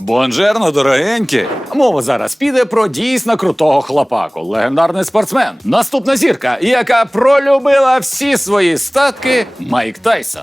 Бонжерно, дорогенькі. Мова зараз піде про дійсно крутого хлопаку, легендарний спортсмен. Наступна зірка, яка пролюбила всі свої статки, Майк Тайсон.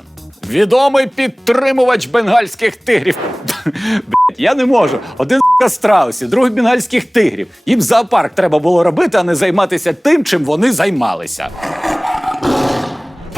Відомий підтримувач бенгальських тигрів. Блядь, я не можу. Один з страусів, другий бенгальських тигрів. Їм зоопарк треба було робити, а не займатися тим, чим вони займалися.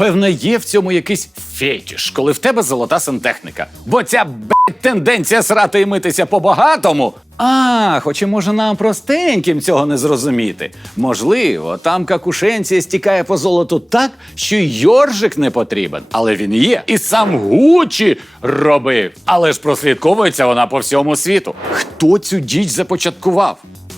Певне, є в цьому якийсь фетіш, коли в тебе золота сантехніка. Бо ця блядь, тенденція срати і митися по-багатому. А, хоч і може нам простеньким цього не зрозуміти. Можливо, там какушенція стікає по золоту так, що йоржик не потрібен. Але він є. І сам Гучі робив. Але ж прослідковується вона по всьому світу. Хто цю діч започаткував?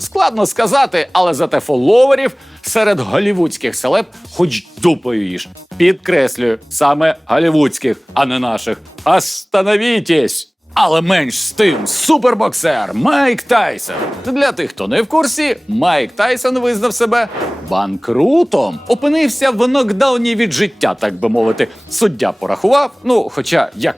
Складно сказати, але зате фоловерів серед голівудських селеб хоч дупою їж. Підкреслюю, саме голівудських, а не наших. Остановітесь! Але менш з тим, супербоксер Майк Тайсон. Для тих, хто не в курсі, Майк Тайсон визнав себе банкрутом. Опинився в нокдауні від життя, так би мовити. Суддя порахував. Ну, хоча як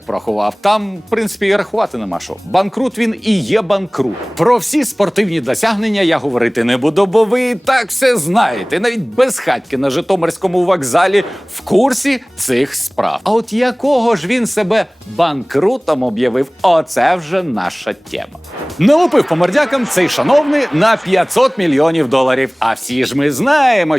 порахував, там, в принципі, і рахувати нема що. Банкрут він і є банкрут. Про всі спортивні досягнення я говорити не буду, бо ви і так все знаєте. Навіть без хатьки на Житомирському вокзалі в курсі цих справ. А от якого ж він себе банкрутом об'явив, оце вже наша тема. Налупив по мордякам цей шановний на 500 мільйонів доларів. А всі ж ми знаємо,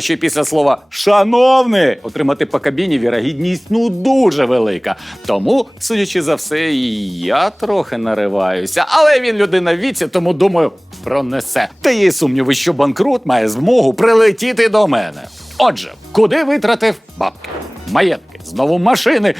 що після слова шановний отримати по кабіні вірогідність ну дуже велика. Тому, судячи за все, я трохи нариваюся. Але він людина в віці, тому думаю, пронесе. Та є сумніви, що банкрут має змогу прилетіти до мене. Отже, куди витратив бабки? Маєтки, знову машини.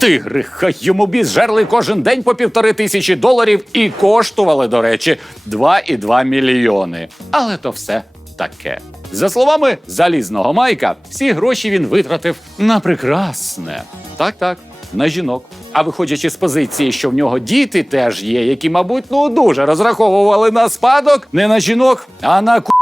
Тигри, хай йому біс, жерли кожен день по півтори тисячі доларів і коштували, до речі, 2,2 мільйони. Але то все таке. За словами залізного майка, всі гроші він витратив на прекрасне. Так, так, на жінок. А виходячи з позиції, що в нього діти теж є, які, мабуть, ну дуже розраховували на спадок не на жінок, а на ку.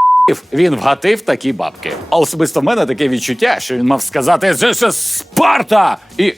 Він вгатив такі бабки. А особисто в мене таке відчуття, що він мав сказати «This is Спарта! і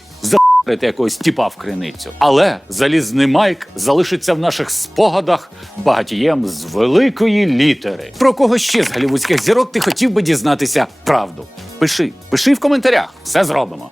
за**рити якогось тіпа в криницю. Але залізний Майк залишиться в наших спогадах багатієм з великої літери. Про кого ще з голівудських зірок ти хотів би дізнатися правду? Пиши, пиши в коментарях, все зробимо.